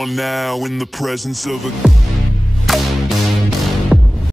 are now in the presence of a